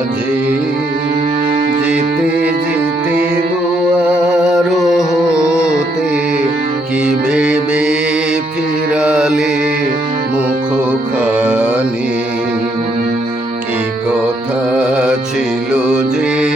মাঝে জিতে যেতে দুয়ার হতে কি ভেবে ফিরালে মুখখানি? কি কথা ছিল যে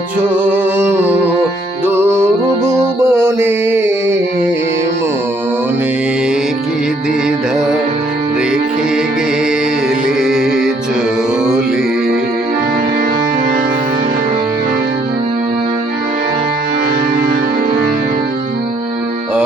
আছো? দুর্ভুবনে মনে কি দ্বিধা রেখে গেলে চলে?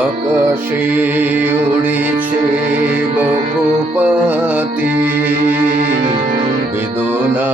আকাশে উড়িছে বকুপাতি বেদনা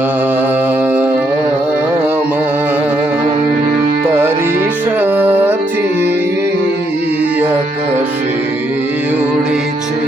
উড়িছে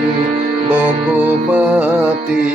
বকুপাতি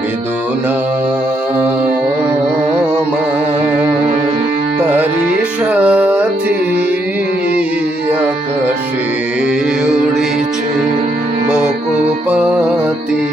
বেদনা তারি সাথী আকাশে উড়িছে বকুপাতি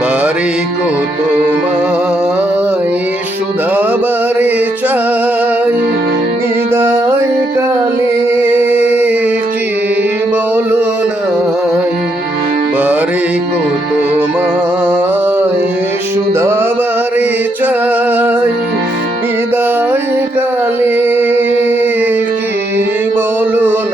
বারে কত মাই সুধা বারে চাই বিদায় কালে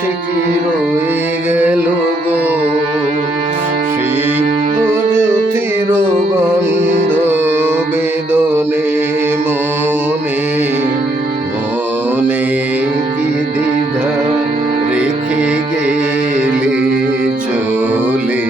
সে কি রয়ে গেল গো। সিক্ত জ্যোতির গন্ধ বেদনে মনে মনে কি দ্বিধা রেখে গেলে চলে?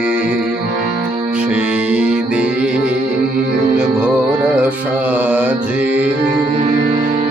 সেই দিন ভরা সাজে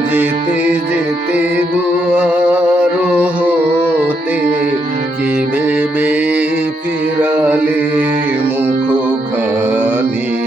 যেতে যেতে দুয়ার ফিরালে কি ভেবে ফিরালে মুখ খানি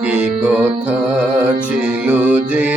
কি কথা ছিল যে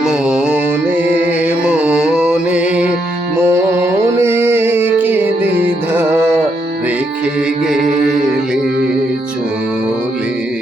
মনে মনে মনে কি দ্বিধা রেখে গেলে চলে?